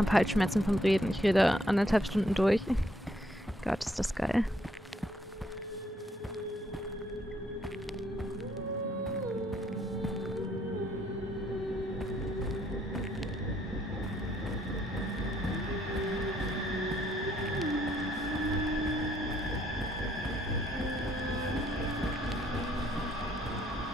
habe Halsschmerzen vom Reden. Ich rede anderthalb Stunden durch. Gott, ist das geil.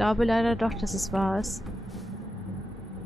Glaube leider doch, dass es wahr ist.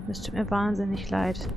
Es tut mir wahnsinnig leid.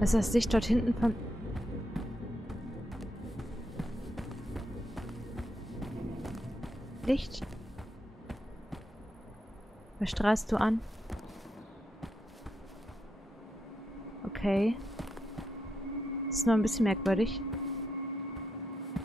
Ist das Licht dort hinten von... Licht? Was strahlst du an? Okay. Das ist nur ein bisschen merkwürdig.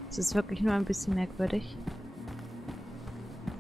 Es ist wirklich nur ein bisschen merkwürdig.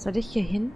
Soll ich hier hin?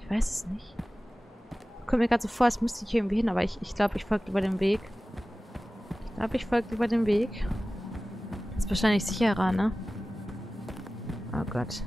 Ich weiß es nicht. Kommt mir gerade so vor, als müsste ich hier irgendwie hin, aber ich, ich glaube, ich folge über den Weg. Ich glaube, ich folge über den Weg. Ist wahrscheinlich sicherer, ne? Oh Gott.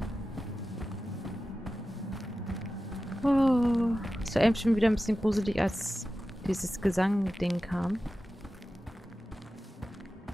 Oh. Es war eben schon wieder ein bisschen gruselig, als dieses Gesang-Ding kam.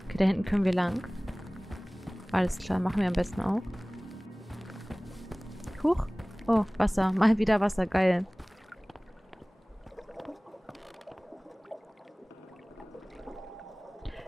Okay, da hinten können wir lang. Alles klar, machen wir am besten auch. Huch. Oh, Wasser. Mal wieder Wasser. Geil.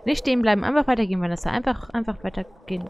Nicht stehen bleiben. Einfach weitergehen, Vanessa. Einfach, einfach weitergehen.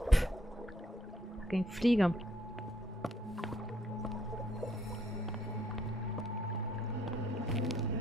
Fucking Fliege.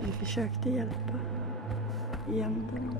Vi försökte hjälpa i änden.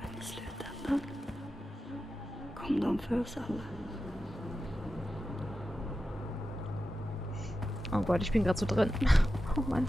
Men i slutändan kom de för oss alla. Oh Gott, ich bin gerade so drin. Oh Mann.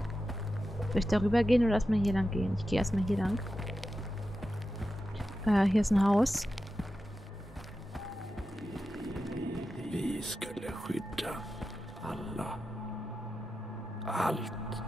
Soll ich darüber gehen oder erstmal hier lang gehen? Ich gehe erstmal hier lang. Äh, hier ist ein Haus. Vi skulle skydda alla. Allt.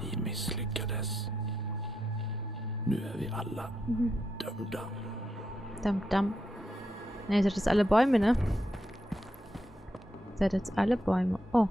Vi misslyckades. Nu är vi alla dömda. Dam, dam. Ne, ihr seid jetzt alle Bäume, ne? Seid jetzt alle Bäume. Oh.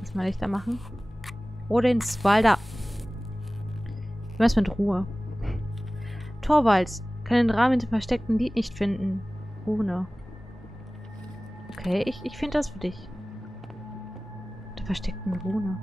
Lass mal Lichter machen. Oder ins Walder. Was mit Ruhe. Torvalds. Kann den Rahmen mit dem versteckten Lied nicht finden. Rune. Okay, ich, ich finde das für dich. Der versteckten Rune.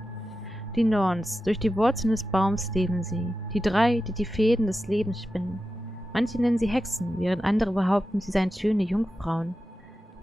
Die Norns. Durch die Wurzeln des Baums leben sie. Die drei, die die Fäden des Lebens spinnen. Manche nennen sie Hexen, während andere behaupten, sie seien schöne Jungfrauen.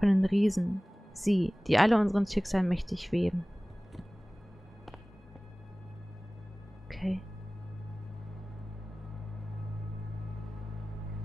Von den Riesen. Sie, die alle unseren Schicksal mächtig weben. Okay.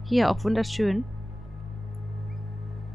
Hier auch wunderschön.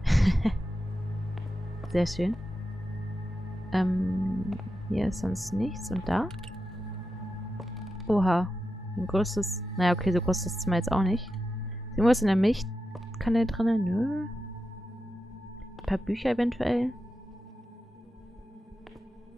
Sehr schön. Ähm, hier ist sonst nichts. Und da? Oha. Ein größtes... Naja, okay, so groß ist das Zimmer jetzt auch nicht. Irgendwas in der Milchkanne drin? Nö. Ein paar Bücher eventuell.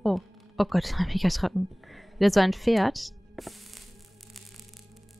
Oh. Oh Gott, hab mich erschrocken. Wieder so ein Pferd.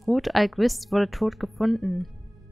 Ruth Alquist wurde tot gefunden.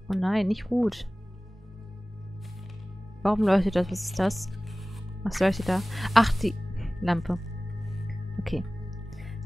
Oh nein, nicht Ruth. Warum leuchtet das? Was ist das? Was leuchtet da? Ach, die Lampe. Okay.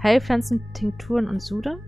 Heilpflanzen, Tinkturen und Sude.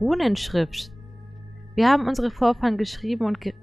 Runenschrift. Wir haben unsere Vorfahren geschrieben und ge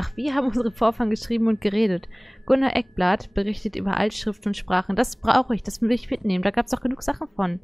Ach, wir haben unsere Vorfahren geschrieben und geredet. Gunnar Eckblatt berichtet über Altschrift und Sprachen. Das brauche ich, das will ich mitnehmen. Da gab es doch genug Sachen von.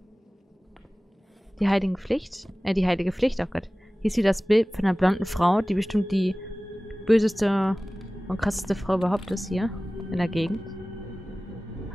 Die heilige Pflicht? Äh, die heilige Pflicht, oh Gott. Hier ist wieder das Bild von einer blonden Frau, die bestimmt die böseste und krasseste Frau überhaupt ist hier in der Gegend.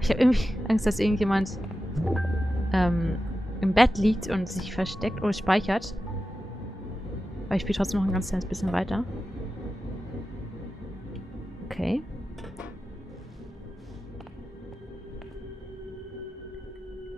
Ich habe irgendwie Angst, dass irgendjemand ähm, im Bett liegt und sich versteckt oder speichert. Aber ich spiele trotzdem noch ein ganz kleines bisschen weiter. Okay.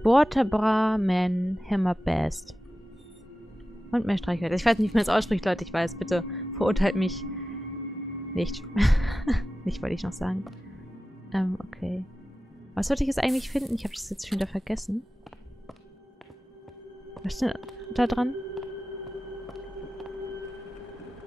Bortabra Man Hammer Best. Und mehr Streichwörter. Ich weiß nicht, wie man es ausspricht, Leute. Ich weiß, bitte verurteilt mich nicht. nicht, wollte ich noch sagen. Ähm, okay. Was sollte ich jetzt eigentlich finden? Ich habe das jetzt schon wieder vergessen. Was ist denn da dran?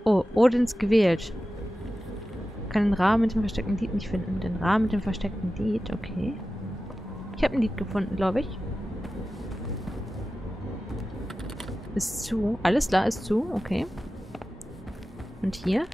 Oh, Odins gewählt. Kann den Rahmen mit dem versteckten Lied nicht finden. Den Rahmen mit dem versteckten Lied, okay. Ich habe ein Lied gefunden, glaube ich. Ist zu. Alles klar, ist zu. Okay. Und hier?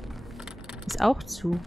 Ist auch zu.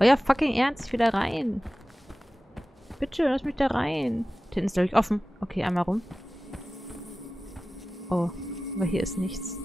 Euer fucking Ernst, ich will da rein. Bitte, lass mich da rein. Hinten ist, glaube ich, offen. Okay, einmal rum. Oh, aber hier ist nichts.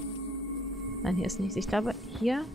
Nein, hier ist nichts. Ich glaube, hier...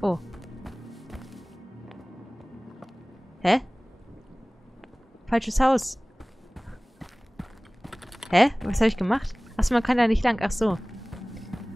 Oh. Hä? Falsches Haus. Hä? Was habe ich gemacht? Achso, man kann da nicht lang. Ach so.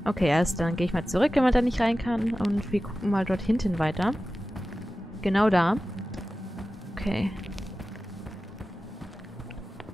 Okay, erst dann gehe ich mal zurück, wenn man da nicht rein kann. Und wir gucken mal dort hinten weiter. Genau da. Okay.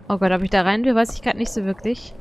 Oh Gott, ob ich da rein will, weiß ich gerade nicht so wirklich.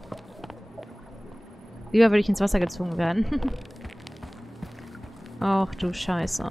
Lieber würde ich ins Wasser gezogen werden. Ach du Scheiße.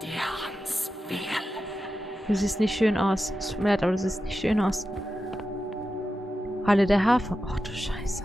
Det är hans fel. Du siehst nicht schön aus. Es tut mir leid, aber du siehst nicht schön aus. Halle der Hafer. Ach du Scheiße.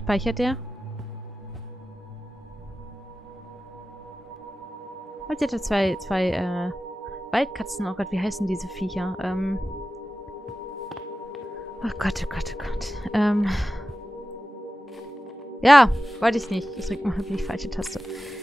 Speichert der? Sie hat da zwei, zwei, äh, Waldkatzen. Oh Gott, wie heißen diese Viecher? Ähm. Oh Gott, oh Gott, oh Gott. Ähm. Ja, wollte ich nicht. Ich drück mal die falsche Taste.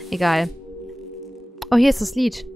Egal. Oh, hier ist das Lied.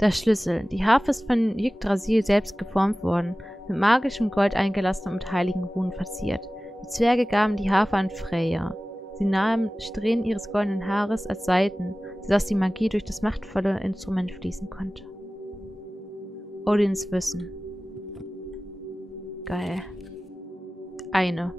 Der Schlüssel. Die Harfe ist von Yggdrasil selbst geformt worden, mit magischem Gold eingelassen und mit heiligen Runen verziert. Die Zwerge gaben die Harfe an Freya. Sie nahmen Strähnen ihres goldenen Haares als Saiten, sodass die Magie durch das machtvolle Instrument fließen konnte. Odins Wissen. Geil. Eine.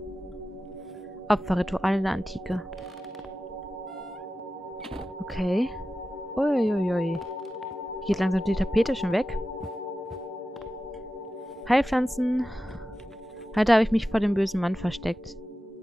Opferrituale der Antike. Okay. Uiuiui. Geht langsam die Tapete schon weg. Heilpflanzen. Da habe ich mich vor dem bösen Mann versteckt.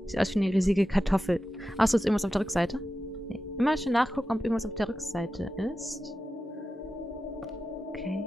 Sieht aus wie eine riesige Kartoffel. Achso, ist irgendwas auf der Rückseite? Nee. Immer schön nachgucken, ob irgendwas auf der Rückseite ist. Okay.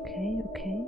Okay, okay.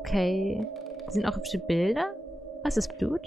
Okay. Sind auch hübsche Bilder? Was ist Blut?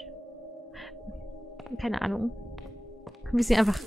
Keine Ahnung. Wie sie einfach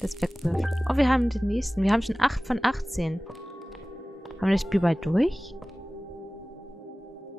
das wegwirft. Oh, wir haben den nächsten. Wir haben schon 8 von 18. Haben wir das Spiel bald durch?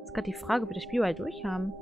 Ist gerade die Frage, ob wir das Spiel bald durch haben.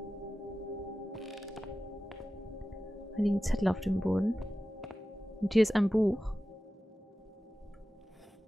Da liegen Zettel auf dem Boden. Und hier ist ein Buch.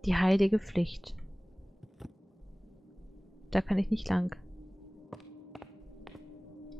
Die heilige Pflicht. Da kann ich nicht lang.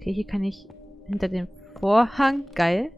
Okay, hier kann ich hinter dem Vorhang. Geil.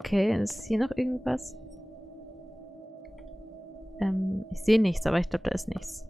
Okay, ist hier noch irgendwas? Ähm, ich sehe nichts, aber ich glaube, da ist nichts.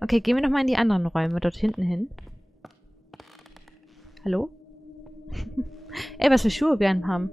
Okay, gehen wir nochmal in die anderen Räume dort hinten hin. Hallo? Ey, was für Schuhe wir haben.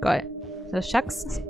Geil. Ist das Schacks?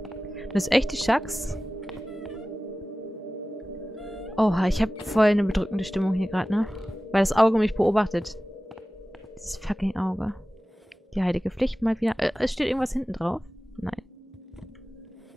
Das ist echte Schacks? Oha, ich habe voll eine bedrückende Stimmung hier gerade, ne? Weil das Auge mich beobachtet. Dieses fucking Auge. Die heilige Pflicht mal wieder. Äh, es steht irgendwas hinten drauf? Nein.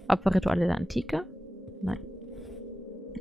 Opferrituale der Antike? Nein.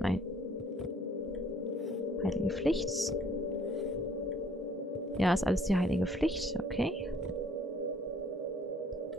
Nein. Heilige Pflicht. Ja, ist alles die heilige Pflicht. Okay.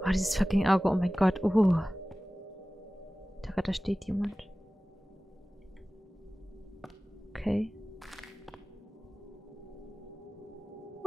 Oh, dieses fucking Auge. Oh mein Gott. Uh. Da, da steht jemand. Okay.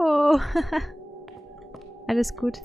Oh. Alles gut.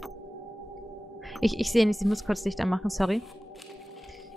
Ich, ich sehe nichts. Ich muss kurz Licht anmachen. Sorry.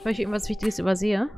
Weil ich irgendwas Wichtiges übersehe.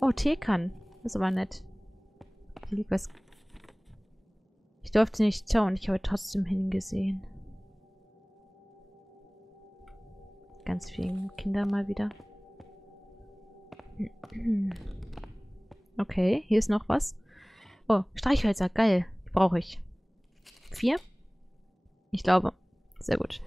Oh, Teekann. Das ist aber nett. Hier liegt was. Ich durfte nicht schauen. Ich habe trotzdem hingesehen. Ganz vielen Kinder mal wieder. Okay, hier ist noch was. Oh, Streichhölzer, geil. Brauche ich. Vier? Ich glaube. Sehr gut.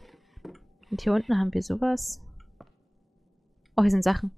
Und hier unten haben wir sowas. Oh, hier sind Sachen.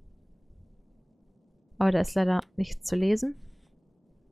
Aber da ist leider nichts zu lesen.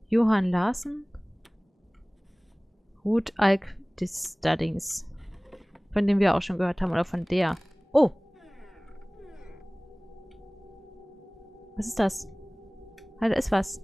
Johann Larsen. Ruth Alk des Studdings. Von dem wir auch schon gehört haben. Oder von der. Oh! Was ist das? Ah, da ist was.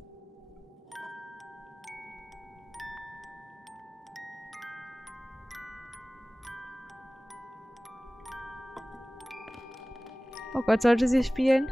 Gott, sollte sie spielen?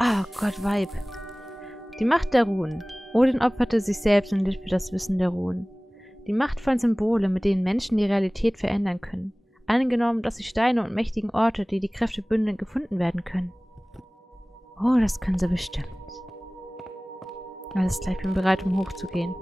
Oh Gott, Weib. Die Macht der Runen. Odin opferte sich selbst und litt für das Wissen der Runen. Die machtvollen Symbole, mit denen Menschen die Realität verändern können. Angenommen, dass die Steine und mächtigen Orte, die die Kräfte bündeln, gefunden werden können. Oh, das können sie bestimmt. Alles klar, ich bin bereit, um hochzugehen.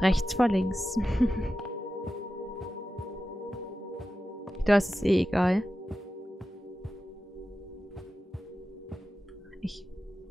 Rechts vor links. das ist eh egal.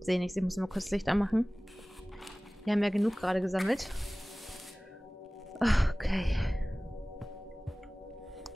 Sehe nichts, ich muss mal kurz Licht anmachen. Wir haben ja genug gerade gesammelt. Okay.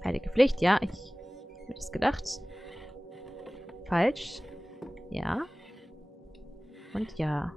Heilige Pflicht, ja, ich hätte es gedacht. Falsch. Ja. Und ja.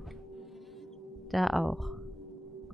Da auch.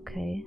Okay.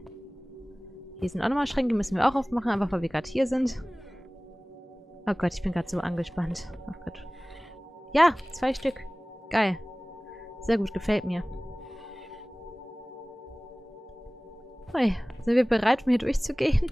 Hier sind auch nochmal Schränke, müssen wir auch aufmachen, einfach weil wir gerade hier sind. Oh Gott, ich bin gerade so angespannt. Oh Gott. Ja, zwei Stück. Geil. Sehr gut, gefällt mir. Ui, sind wir bereit, um hier durchzugehen?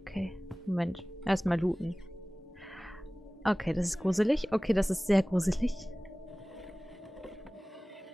Okay, Moment. Erstmal looten. Okay, das ist gruselig. Okay, das ist sehr gruselig.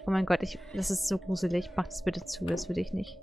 Oh mein Gott, ich, das ist so gruselig. Mach das bitte zu, das würde ich nicht.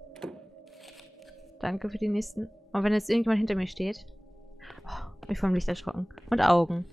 Danke für die nächsten. Und wenn jetzt irgendjemand hinter mir steht. Oh, mich vom Licht erschrocken. Und Augen.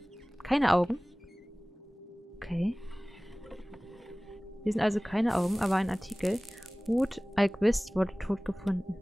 Keine Augen. Okay. Hier sind also keine Augen, aber ein Artikel. Ruth Alquist wurde tot gefunden.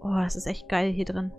Oh, das ist echt geil hier drin.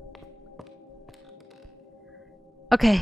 Okay.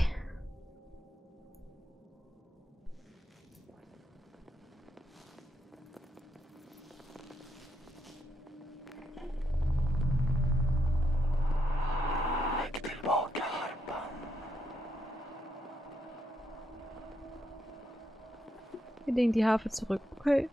Die Harfe zurück. Okay.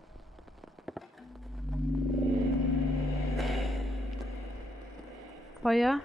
Feuer.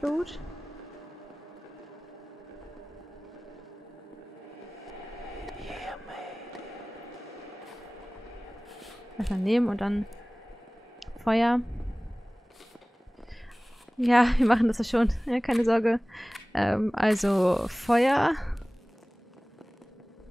Blut. Erstmal nehmen und dann Feuer. Ja, wir machen das ja schon. Ja, keine Sorge. Ähm, also Feuer.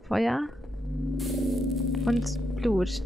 Feuer. Und Blut.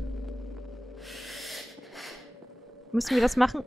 Müssen wir das machen?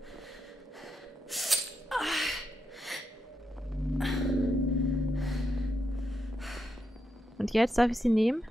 Und jetzt darf ich sie nehmen?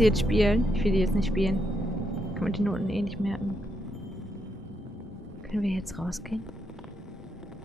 Sie jetzt spielen? Ich will die jetzt nicht spielen. Kann man die Noten eh nicht merken. Können wir jetzt rausgehen?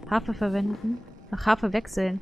Harfe verwenden? Ach, Harfe wechseln.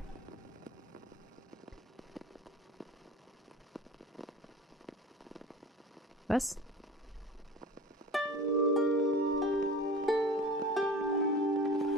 Was?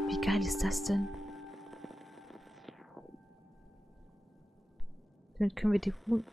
Wie geil ist das denn? Damit können wir die Ruhen...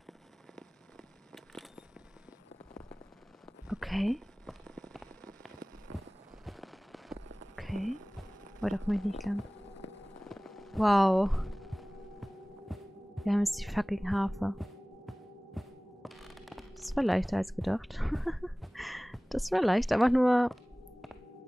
Okay. Okay. Oh, da komme ich nicht lang. Wow. Wir haben jetzt die fucking Harfe. Das war leichter als gedacht. das war leicht. Einfach nur...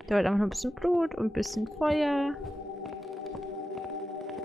Da wird einfach nur ein bisschen Blut und ein bisschen Feuer.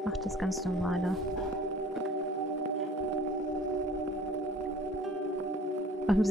Ach, das ganz normale.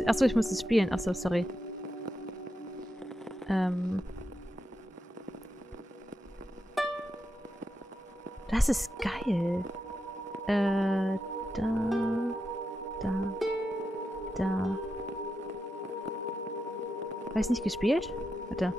Achso, ich muss es spielen. Achso, sorry. Ähm. Das ist geil. Äh, da, da, da. Weiß nicht gespielt? Warte.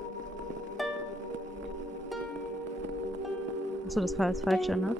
Achso, das war das Falsche, ne?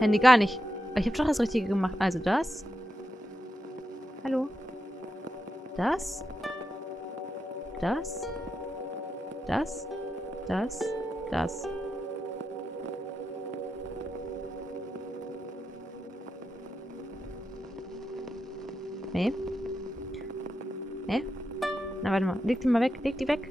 Handy gar nicht. Ich habe doch das Richtige gemacht. Also das. Das. Das. Das. Das. Das. Nee. Nee. Na, warte mal. Leg die mal weg. Leg die weg.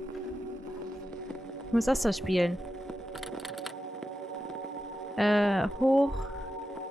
Ich muss das da spielen. Äh, hoch.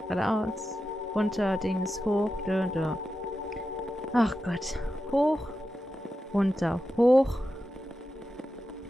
Geradeaus. Runter, Dings, hoch. Da, da. Ach Gott. Hoch. Runter. Hoch.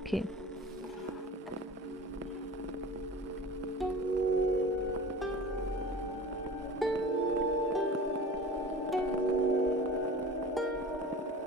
Okay.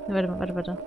Ja, warte warte, warte.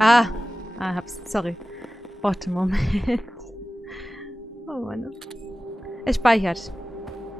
Ah! Ah, hab's. Sorry. Warte, Moment. Es speichert.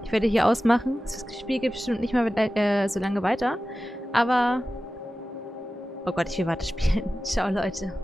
Ich werde hier ausmachen. Das Spiel geht bestimmt nicht mal äh, so lange weiter. Aber... Oh Gott, ich will weiter spielen. Ciao, Leute.